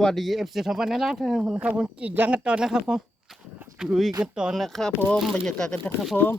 สวัสดีเอฟซีทำวันในร้านนะครับผมอีกยังกันตอนนะครับผมลุยกันตอนนะครับผมบรรยากาศกันนะครับผม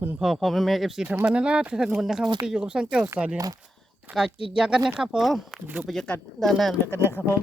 คุณพ่อพ่อแม่แม่เอฟซีทำวันในร้านท่านทุนนะครับวันที่อยู่กับช่างเจ้าสายเลยครับการกินยางกันนะครับผมดูบรรยากาศด้านหน้าเลยกันนะครับผม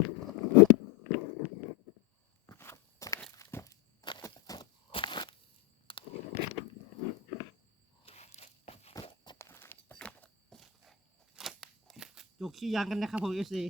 จุกขี้ยางกันนะครับผมเอฟซี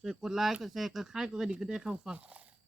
ช่วยกดไลค์กดแชร์กดคลายกดกระดิ่งก็ได้เข้าฟัง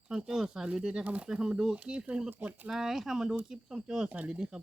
ช่องโจ้สายลุยด้วยนะครับช่วยเข้ามาดูคลิปช่วยเข้ามากดไลค์เข้ามาดูคลิปช่องโจ้สายลุยด้วยครับ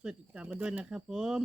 ช่วยติดตามกันด้วยนะครับผม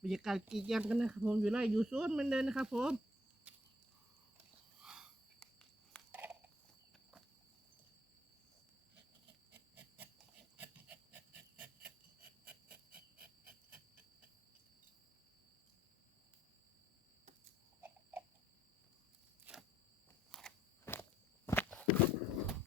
บรรยากาศกีดยางกันนะครับผมอยู่ไร่อยู่สวนเหมือนเดิมนะครับผม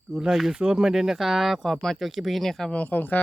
อยู่ไร่อยู่สวนมือนเดิมนะครับ ขอบมาจบคลิปนี้นะครับผมขอบคุณครับ